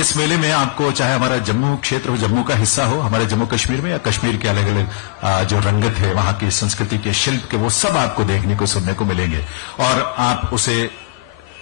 इस मेले में आपको, चाहे हमारा जम्मू क्षेत्र हो, जम्मू का हिस्सा हो, हमारे जम्मू कश्मीर में या कश्मीर के अलग अलग जो रंगत है, वहाँ की संस्कृति के शिल्प के, वो सब आपको देखने को, सुनने को मिलेंगे। और आप उसे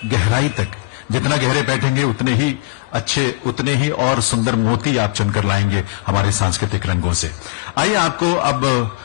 गहराई तक, जितना गहरे बैठेंगे, उतने ही अच्छे, उतने ही और सुंदर मोती आप चुनकर लाएँगे हमारे सांस्कृतिक रंगों से। आइए आपको अब,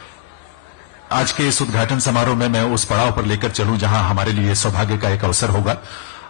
आज के इस उद्घाटन समारोह में मैं उस पड़ाव पर लेकर चलूँ, जहाँ हमारे लिए सौभाग्य का एक अवसर होगा।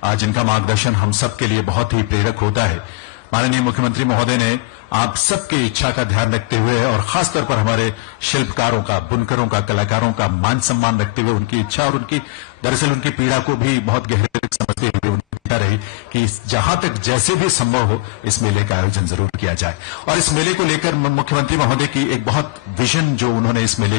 जिनका मार्गदर्शन हम सबके लिए बहुत ही प्रेरक होता है। माननीय मुख्यमंत्री महोदय ने आप सबकी इच्छा का ध्यान रखते हुए और खासतौर पर हमारे शिल्पकारों का, बुनकरों का, कलाकारों का मान सम्मान रखते हुए उनकी इच्छा और उनकी दरअसल उनकी पीड़ा को भी बहुत गहरे समझते हुए उनकी रही कि जहाँ तक जैसे भी संभव हो, इस मेले का आयोजन ज़रूर किया जाए। और इस मेले को लेकर मुख्यमंत्री महोदय की एक बहुत विजन जो उन्होंने इस मेले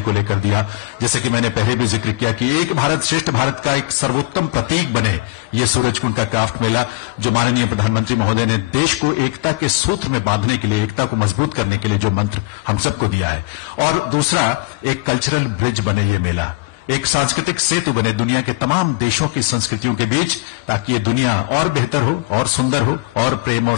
को लेकर दिया, जैसे कि मैंने पहले भी ज़िक्र किया कि एक भारत श्रेष्ठ भारत का एक सर्वोत्तम प्रतीक बने ये सूरजकुंड का क्राफ्ट मेला, जो माननीय प्रधानमंत्री महोदय ने देश को एकता के सूत्र में बांधने के लिए, एकता को मज़बूत करने के लिए जो मंत्र हम सबको दिया है। और दूसरा, एक कल्चरल ब्रिज बने ये मेला। एक सांस्कृतिक सेतु बने दुनिया के तमाम देशों की संस्कृतियों के बीच, ताकि ये दुनिया और बेहतर हो, और सुंदर हो, और प्रेम और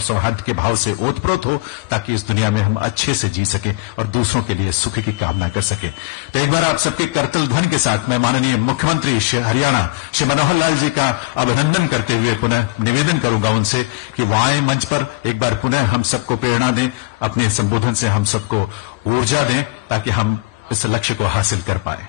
सौहार्द के भाव से ओतप्रोत हो, ताकि इस दुनिया में हम अच्छे से जी सके और दूसरों के लिए सुख की कामना कर सके। तो एक बार आप सबके करतल ध्वन के साथ मैं माननीय मुख्यमंत्री श्री हरियाणा, श्री मनोहर लाल जी का अभिनंदन करते हुए पुनः निवेदन करूँगा उनसे कि वो आए मंच पर एक बार पुनः हम सबको प्रेरणा दें, अपने संबोधन से हम सबको ऊर्जा दें, ताकि हम इस लक्ष्य को हासिल कर पाए।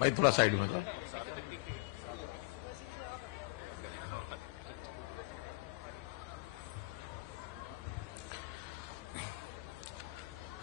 भाई, थोड़ा साइड में जाओ।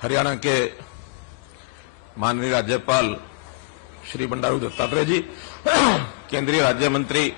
हरियाणा के माननीय राज्यपाल श्री बंडारू दत्तात्रेय जी, केंद्रीय राज्य मंत्री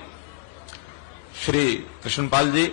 श्री कृष्णपाल जी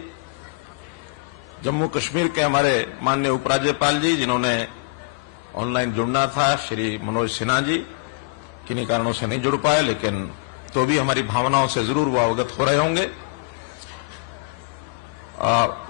जम्मू कश्मीर के हमारे माननीय उपराज्यपाल जी, जिन्होंने ऑनलाइन जुड़ना था, श्री मनोज सिन्हा जी किन्हीं कारणों से नहीं जुड़ पाए लेकिन तो भी हमारी भावनाओं से ज़रूर वो अवगत हो रहे होंगे।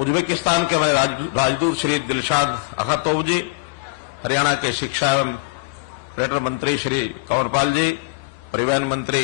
उज्बेकिस्तान के हमारे राज, राजदूत श्री दिलशाद अखातोव जी हरियाणा के शिक्षा एवं पर्यटन मंत्री श्री कंवरपाल जी परिवहन मंत्री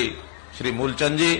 श्री मूलचंद जी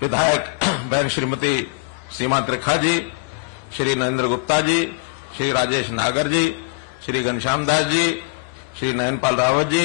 विधायक बहन श्रीमती सीमा त्रिखा जी श्री नरेंद्र गुप्ता जी श्री राजेश नागर जी श्री घनश्याम दास जी श्री नयनपाल रावत जी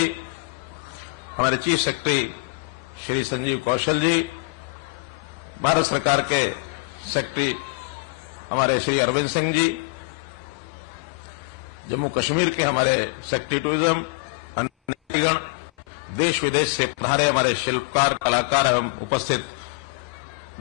हमारे चीफ सेक्रेटरी श्री संजीव कौशल जी, भारत सरकार के सेक्रेटरी हमारे श्री अरविंद सिंह जी, जम्मू कश्मीर के हमारे सेक्रेटरी टूरिज़्म अन्यगण देश विदेश से पधारे हमारे शिल्पकार, कलाकार एवं उपस्थित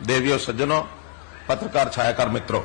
देवियों, सज्जनों, पत्रकार, छायाकार मित्रों।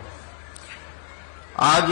आज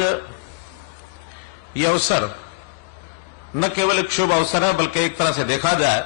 ये अवसर न केवल एक शुभ अवसर है, बल्कि एक तरह से देखा जाए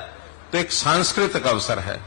तो एक सांस्कृतिक अवसर है।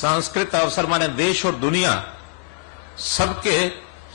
सांस्कृतिक अवसर माने देश और दुनिया, सबके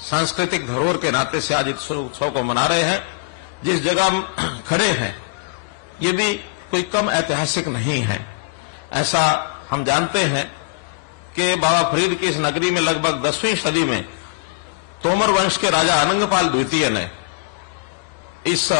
सांस्कृतिक धरोहर के नाते से आज इस उत्सव को मना रहे हैं। जिस जगह हम खड़े हैं, ये भी कोई कम ऐतिहासिक नहीं है। ऐसा हम जानते हैं कि बाबा फरीद की इस नगरी में लगभग दसवीं सदी में तोमर वंश के राजा अनंगपाल द्वितीय ने इस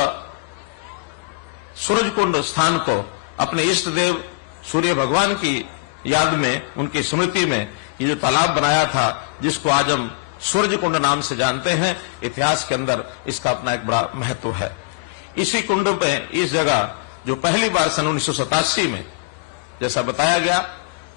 सूरजकुंड स्थान को अपने इष्ट देव सूर्य भगवान की याद में, उनकी स्मृति में ये जो तालाब बनाया था, जिसको आज हम सूर्य कुंड नाम से जानते हैं, इतिहास के अंदर इसका अपना एक बड़ा महत्व है। इसी कुंड पे, इस जगह, जो पहली बार सन उन्नीस सौ सतासी में, जैसा बताया गया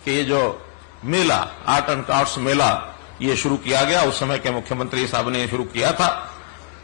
कि ये जो मेला, आर्ट एंड क्राफ्ट मेला, ये शुरू किया गया, उस समय के मुख्यमंत्री साहब ने शुरू किया था।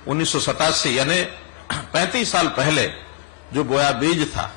उन्नीस सौ सतासी, यानी पैंतीस साल पहले जो बोया बीज था।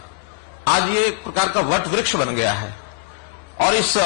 आज ये एक प्रकार का वट वृक्ष बन गया है। और इस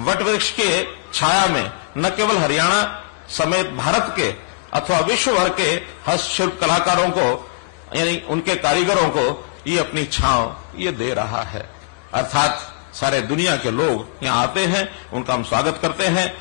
वट वृक्ष के छाया में न केवल हरियाणा समेत भारत के अथवा विश्व भर के हस्तशिल्प कलाकारों को, यानी उनके कारीगरों को ये अपनी छांव ये दे रहा है। अर्थात सारे दुनिया के लोग यहाँ आते हैं, उनका हम स्वागत करते हैं।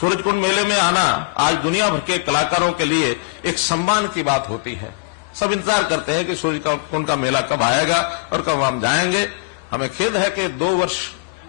सूरजकुंड मेले में आना आज दुनिया भर के कलाकारों के लिए एक सम्मान की बात होती है। सब इंतज़ार करते हैं कि सूर्य का कुंड का मेला कब आएगा और कब हम जाएँगे। हमें खेद है कि दो वर्ष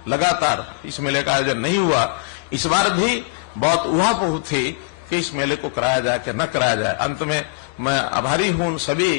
लगातार इस मेले का आयोजन नहीं हुआ। इस बार भी बहुत उहापोह थी कि इस मेले को कराया जाए कि न कराया जाए। अंत में मैं आभारी हूँ उन सभी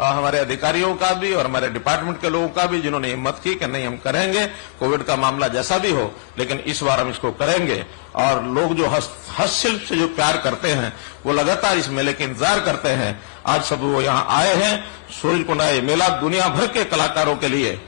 हमारे अधिकारियों का भी और हमारे डिपार्टमेंट के लोगों का भी जिन्होंने हिम्मत की कि नहीं हम करेंगे। कोविड का मामला जैसा भी हो, लेकिन इस बार हम इसको करेंगे। और लोग जो हस्तशिल्प से जो प्यार करते हैं वो लगातार इस मेले के इंतज़ार करते हैं। आज सब वो यहाँ आए हैं सूरज कुंडा ये मेला दुनिया भर के कलाकारों के लिए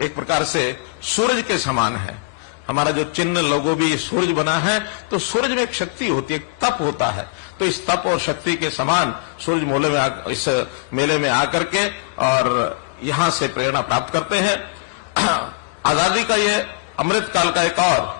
एक प्रकार से सूरज के समान है। हमारा जो चिन्ह लोगो भी सूरज बना है तो सूरज में एक शक्ति होती है एक तप होता है। तो इस तप और शक्ति के समान सूरज मोले में आ, इस मेले में आकर के और यहाँ से प्रेरणा प्राप्त करते हैं। आज़ादी का ये अमृत काल का एक और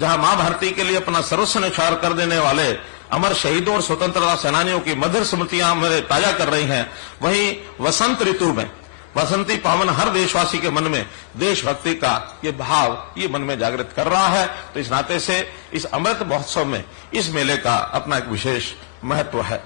जहाँ माँ भारती के लिए अपना सर्वस्व निछार कर देने वाले अमर शहीदों और स्वतंत्रता सेनानियों की मधुर स्मृतियाँ हमें ताज़ा कर रही हैं, वहीं वसंत ऋतु में, वसंती पावन हर देशवासी के मन में, देशभक्ति का ये भाव, ये मन में जागृत कर रहा है। तो इस नाते से, इस अमृत महोत्सव में, इस मेले का अपना एक विशेष महत्व है।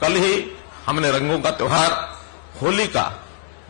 कल ही हमने रंगों का त्योहार, होली का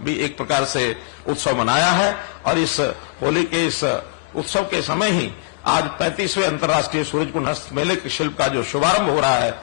भी एक प्रकार से उत्सव मनाया है, और इस होली के इस उत्सव के समय ही आज 35वें अंतर्राष्ट्रीय सूरज कुंड हस्त मेले के शिल्प का जो शुभारंभ हो रहा है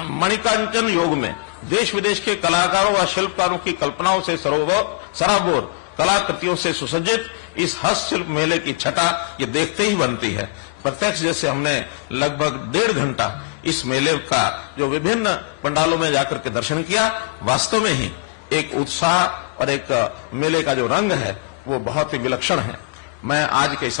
मणिकांचन योग में देश विदेश के कलाकारों व शिल्पकारों की कल्पनाओं से सराबोर, कलाकृतियों से सुसज्जित इस हस्तशिल्प मेले की छटा ये देखते ही बनती है। प्रत्यक्ष जैसे हमने लगभग डेढ़ घंटा इस मेले का जो विभिन्न पंडालों में जाकर के दर्शन किया, वास्तव में ही एक उत्साह और एक मेले का जो रंग है, वो बहुत ही विलक्षण है। मैं आज के इस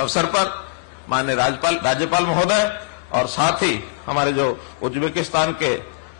अवसर पर माननीय राज्यपाल राज्यपाल महोदय और साथ ही हमारे जो उज्बेकिस्तान के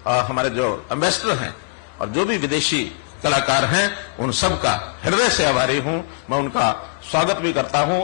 अ, हमारे जो एम्बेसडर हैं और जो भी विदेशी कलाकार हैं उन सब का हृदय से आभारी हूँ। मैं उनका स्वागत भी करता हूँ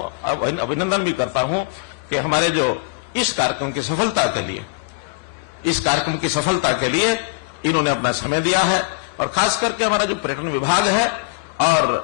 अभिनंदन भी करता हूँ कि हमारे जो इस कार्यक्रम की सफलता के लिए इस कार्यक्रम की सफलता के लिए इन्होंने अपना समय दिया है और खास करके हमारा जो पर्यटन विभाग है और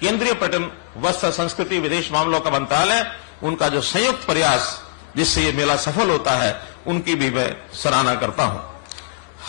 केंद्रीय पर्यटन वस्त्र संस्कृति विदेश मामलों का मंत्रालय उनका जो संयुक्त प्रयास जिससे ये मेला सफल होता है, उनकी भी मैं सराहना करता हूँ।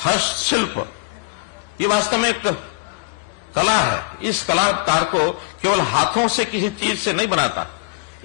हस्तशिल्प ये वास्तव में एक कला है। इस कलाकार को केवल हाथों से किसी चीज़ से नहीं बनाता।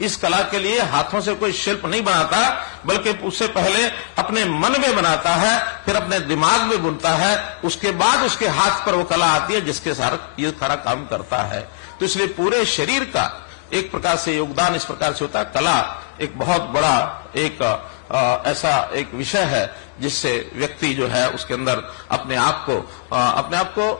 इस कला के लिए हाथों से कोई शिल्प नहीं बनाता, बल्कि उससे पहले अपने मन में बनाता है, फिर अपने दिमाग में बुनता है, उसके बाद उसके हाथ पर वो कला आती है, जिसके सारा ये सारा काम करता है। तो इसलिए पूरे शरीर का एक प्रकार से योगदान इस प्रकार से होता है। कला एक बहुत बड़ा एक अ, ऐसा एक विषय है जिससे व्यक्ति जो है उसके अंदर अपने आप को अपने आप को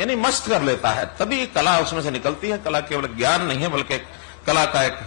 यानी मस्त कर लेता है। तभी कला उसमें से निकलती है। कला केवल ज्ञान नहीं है बल्कि कला का एक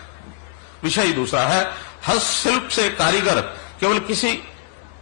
विषय ही दूसरा है। हस्तशिल्प से कारीगर केवल किसी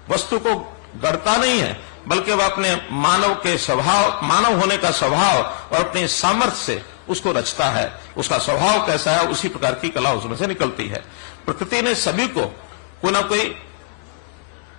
वस्तु को गढ़ता नहीं है बल्कि वह अपने मानव के स्वभाव मानव होने का स्वभाव और अपने सामर्थ्य से उसको रचता है, उसका स्वभाव कैसा है, उसी प्रकार की कला उसमें से निकलती है। प्रकृति ने सभी को कोई ना कोई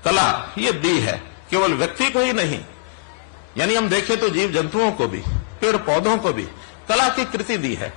कला ये दी है, केवल व्यक्ति को ही नहीं। यानी हम देखें तो जीव जंतुओं को भी पेड़ पौधों को भी कला की कृति दी है।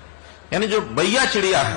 यानी जो बैया चिड़िया है,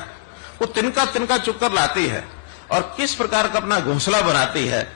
वो तिनका तिनका चुक्कर लाती है और किस प्रकार का अपना घोंसला बनाती है,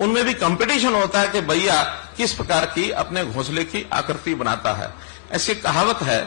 उनमें भी कंपटीशन होता है कि भैया किस प्रकार की अपने घोंसले की आकृति बनाता है। ऐसी कहावत है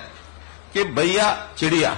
कि भैया चिड़िया।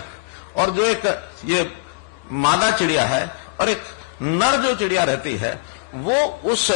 और जो एक ये मादा चिड़िया है और एक नर जो चिड़िया रहती है, वो उस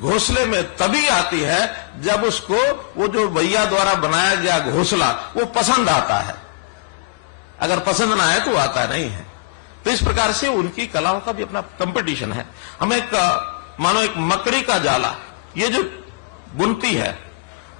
घोसले में तभी आती है जब उसको वो जो भैया द्वारा बनाया गया घोसला, वो पसंद आता है। अगर पसंद ना आए तो आता नहीं है। तो इस प्रकार से उनकी कलाओं का भी अपना कंपटीशन है। हमें एक, मानो एक मकड़ी का जाला, ये जो बुनती है,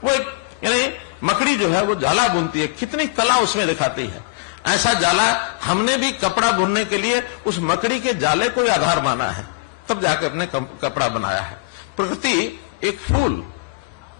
वो एक, यानी मकड़ी जो है वो जाला बुनती है, कितनी कला उसमें दिखाती है। ऐसा जाला हमने भी कपड़ा बुनने के लिए उस मकड़ी के जाले को आधार माना है। तब जाकर अपने कपड़ा बनाया है। प्रकृति एक फूल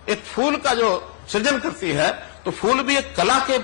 एक फूल का जो सृजन करती है तो फूल भी एक कला के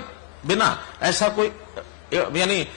बिना ऐसा कोई, यानी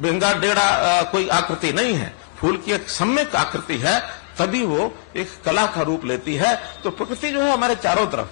बिंगा डेढ़ा कोई आकृति नहीं है। फूल की एक सम्यक आकृति है, तभी वो एक कला का रूप लेती है। तो प्रकृति जो है हमारे चारों तरफ़।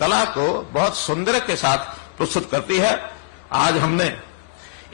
कला को बहुत सौंदर्य के साथ प्रस्तुत करती है। आज हमने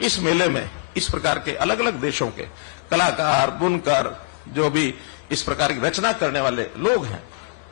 इस मेले में इस प्रकार के अलग अलग देशों के कलाकार, बुनकर, जो भी इस प्रकार की रचना करने वाले लोग हैं,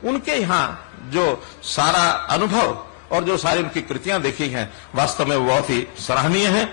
उनके यहाँ जो सारा अनुभव और जो सारी उनकी कृतियाँ देखी हैं, वास्तव में बहुत ही सराहनीय है।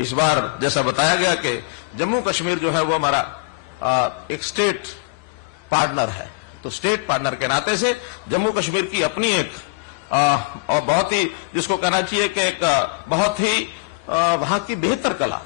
इस बार जैसा बताया गया कि जम्मू कश्मीर जो है वो हमारा एक स्टेट पार्टनर है। तो स्टेट पार्टनर के नाते से जम्मू कश्मीर की अपनी एक आ, और बहुत ही जिसको कहना चाहिए कि एक बहुत ही वहाँ की बेहतर कला।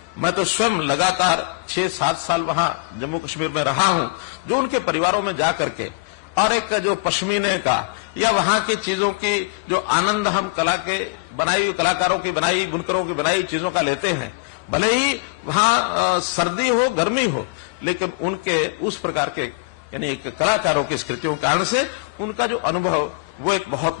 मैं तो स्वयं लगातार छह सात साल वहाँ जम्मू कश्मीर में रहा हूँ जो उनके परिवारों में जा करके और एक जो पश्मीने का या वहाँ की चीज़ों की जो आनंद हम कला के बनाई हुई कलाकारों की बनाई बुनकरों की बनाई चीज़ों का लेते हैं। भले ही वहाँ सर्दी हो गर्मी हो लेकिन उनके उस प्रकार के यानी कलाकारों की स्कृतियों के कारण से उनका जो अनुभव वो एक बहुत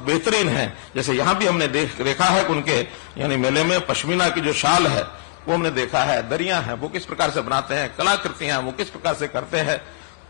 बेहतरीन है। जैसे यहाँ भी हमने देख, देखा है कि उनके, यानी मेले में पश्मीना की जो शाल है, वो हमने देखा है। दरिया है, वो किस प्रकार से बनाते हैं, कलाकृतियाँ वो किस प्रकार से करते हैं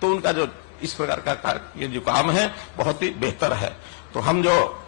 तो उनका जो इस प्रकार का ये जो काम है, बहुत ही बेहतर है। तो हम जो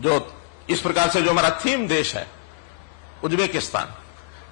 जो इस प्रकार से जो हमारा थीम देश है, उज्बेकिस्तान।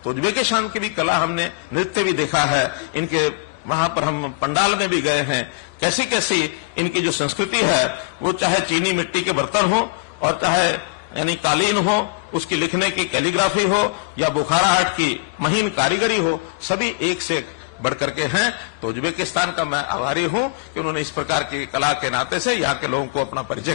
तो उज्बेकिस्तान की भी कला हमने नृत्य भी देखा है, इनके वहाँ पर हम पंडाल में भी गए हैं। कैसी कैसी इनकी जो संस्कृति है वो चाहे चीनी मिट्टी के बर्तन हो और चाहे यानी कालीन हो उसकी लिखने की कैलीग्राफी हो या बुखाराहट की महीन कारीगरी हो सभी एक से बढ़ करके हैं। तो उज्बेकिस्तान का मैं आभारी हूँ कि उन्होंने इस प्रकार की कला के नाते से यहाँ के लोगों को अपना परिचय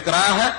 कराया है।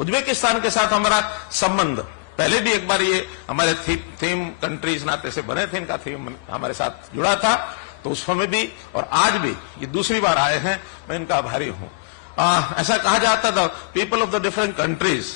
उज्बेकिस्तान के साथ हमारा संबंध पहले भी एक बार ये हमारे थी, थीम कंट्रीज़ नाते से बने थे इनका थीम हमारे साथ जुड़ा था। तो उस समय भी और आज भी ये दूसरी बार आए हैं मैं इनका आभारी हूँ। आ, ऐसा कहा जाता था people of the different countries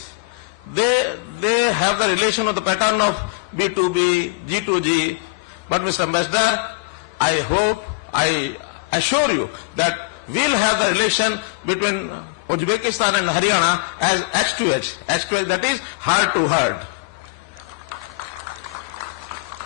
they they have the relation of the pattern of B to B G to G but mister ambassador I hope I assure you that we'll have the relation between Uzbekistan and Haryana as H to H H to H that is heart to heart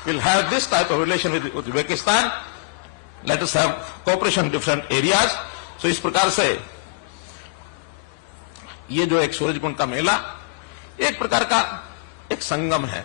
will have this type of relation with Uzbekistan Us have cooperation in different areas. So, इस प्रकार से ये जो एक सूरज कुंड का मेला, एक प्रकार का एक संगम है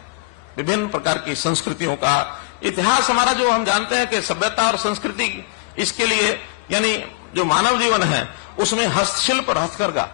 विभिन्न प्रकार की संस्कृतियों का इतिहास हमारा जो हम जानते हैं कि सभ्यता और संस्कृति इसके लिए, यानी जो मानव जीवन है, उसमें हस्तशिल्प और हथकरघा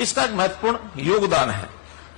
इसका एक महत्वपूर्ण योगदान है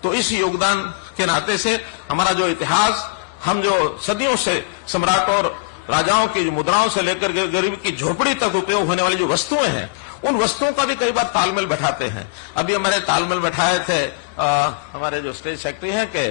तो इस योगदान के नाते से हमारा जो इतिहास, हम जो सदियों से सम्राट और राजाओं की मुद्राओं से लेकर गरीब की झोपड़ी तक उपयोग होने वाली जो वस्तुएँ हैं उन वस्तुओं का भी कई बार तालमेल बैठाते हैं। अभी हमारे तालमेल बैठाए थे आ, हमारे जो स्टेट सेक्रेटरी हैं कि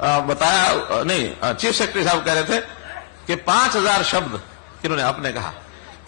बताया नहीं चीफ सेक्रेटरी साहब कह रहे थे कि पाँच हज़ार शब्द किन्होंने आपने कहा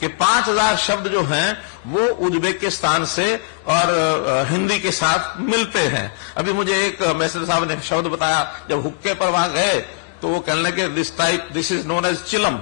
कि पाँच हज़ार शब्द जो हैं वो उज्बेकिस्तान से और हिंदी के साथ मिलते हैं। अभी मुझे एक मैसेज साहब ने शब्द बताया जब हुक्के पर वहाँ गए तो वो कहने लगे this type this is known as chillum.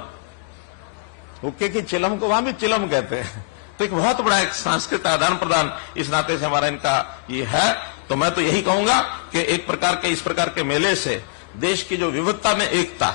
हुक्के की चिलम को वहाँ भी चिलम कहते हैं। तो एक बहुत बड़ा एक सांस्कृतिक आदान प्रदान इस नाते से हमारा इनका ये है। तो मैं तो यही कहूँगा कि एक प्रकार के, इस प्रकार के मेले से देश की जो विविधता में एकता,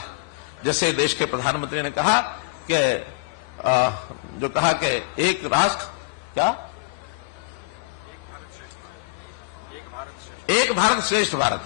जैसे देश के प्रधानमंत्री ने कहा कि जो कहा कि एक राष्ट्र, क्या? एक भारत श्रेष्ठ भारत।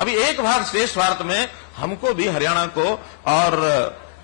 अभी एक भारत श्रेष्ठ भारत में हमको भी हरियाणा को और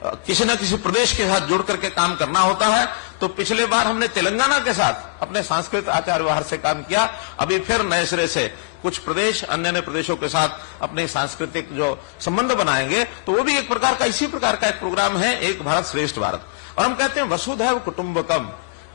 किसी न किसी प्रदेश के साथ जुड़ करके काम करना होता है तो पिछले बार हमने तेलंगाना के साथ अपने सांस्कृतिक आचार व्यवहार से काम किया, अभी फिर नए सिरे से कुछ प्रदेश अन्य अन्य प्रदेशों के साथ अपने सांस्कृतिक जो संबंध बनाएँगे तो वो भी एक प्रकार का, इसी प्रकार का एक प्रोग्राम है, एक भारत श्रेष्ठ भारत। और हम कहते हैं वसुधैव कुटुंबकम,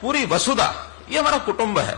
पूरी वसुधा, ये हमारा कुटुंब है।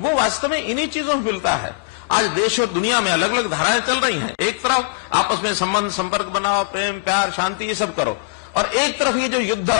वो वास्तव में इन्हीं चीज़ों में मिलता है। आज देश और दुनिया में अलग अलग धाराएँ चल रही हैं। एक तरफ़ आपस में संबंध, संपर्क बनाओ, प्रेम, प्यार, शांति, ये सब करो। और एक तरफ़ ये जो युद्ध,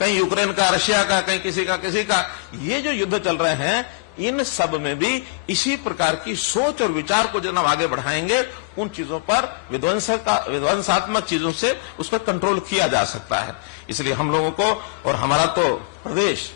कहीं यूक्रेन का, रशिया का, कहीं किसी का किसी का, ये जो युद्ध चल रहे हैं, इन सब में भी इसी प्रकार की सोच और विचार को जब हम आगे बढ़ाएँगे, उन चीज़ों पर विध्वंस का विध्वंसात्मक चीज़ों से उस पर कंट्रोल किया जा सकता है। इसलिए हम लोगों को, और हमारा तो प्रदेश,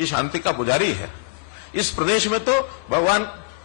ये शांति का पुजारी है। इस प्रदेश में तो भगवान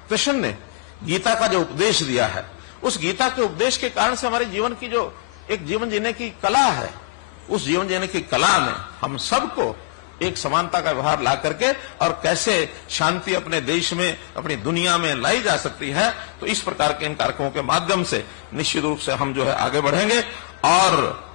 कृष्ण ने गीता का जो उपदेश दिया है, उस गीता के उपदेश के कारण से हमारे जीवन की जो, एक जीवन जीने की कला है उस जीवन जीने की कला में हम सबको एक समानता का व्यवहार ला करके और कैसे शांति अपने देश में, अपनी दुनिया में लाई जा सकती है तो इस प्रकार के इन कार्यक्रमों के माध्यम से निश्चित रूप से हम जो है आगे बढ़ेंगे और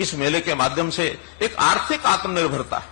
इस मेले के माध्यम से एक आर्थिक आत्मनिर्भरता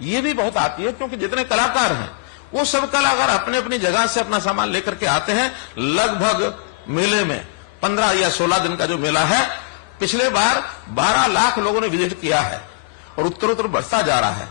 ये भी बहुत आती है, क्योंकि जितने कलाकार हैं, वो सब कलाकार अपने अपनी जगह से अपना सामान लेकर के आते हैं, लगभग मेले में पंद्रह या सोलह दिन का जो मेला है पिछले बार बारह लाख लोगों ने विज़िट किया है और उत्तर उत्तर बढ़ता जा रहा है।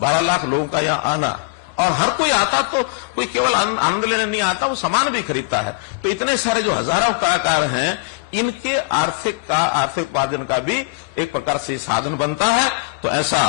बारह लाख लोगों का यहाँ आना और हर कोई आता तो कोई केवल आनंद लेने नहीं आता, वो सामान भी खरीदता है। तो इतने सारे जो हज़ारों कलाकार हैं, इनके आर्थिक का, आर्थिक उपार्जन का भी एक प्रकार से साधन बनता है। तो ऐसा,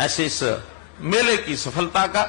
ऐसे इस मेले की सफलता का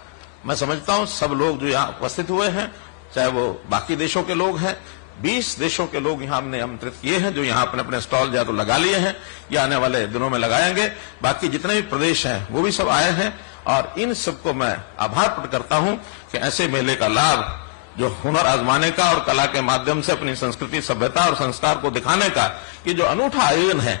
मैं समझता हूँ, सब लोग जो यहाँ उपस्थित हुए हैं, चाहे वो बाकी देशों के लोग हैं 20 देशों के लोग यहाँ हमने आमंत्रित किए हैं, जो यहाँ अपने अपने स्टॉल या तो लगा लिए हैं, या आने वाले दिनों में लगाएँगे। बाकी जितने भी प्रदेश हैं, वो भी सब आए हैं। और इन सबको मैं आभार प्रकट करता हूँ कि ऐसे मेले का लाभ, जो हुनर आजमाने का और कला के माध्यम से अपनी संस्कृति, सभ्यता और संस्कार को दिखाने का, ये जो अनूठा आयोजन है,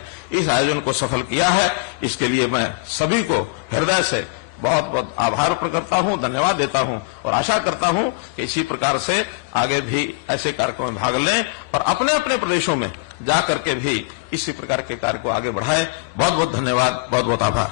इस आयोजन को सफल किया है। इसके लिए मैं सभी को हृदय से बहुत बहुत आभार करता हूँ, धन्यवाद देता हूँ और आशा करता हूँ कि इसी प्रकार से आगे भी ऐसे कार्यक्रम में भाग लें और अपने अपने प्रदेशों में जा करके भी इसी प्रकार के कार्य को आगे बढ़ाएँ। बहुत बहुत धन्यवाद, बहुत बहुत आभार।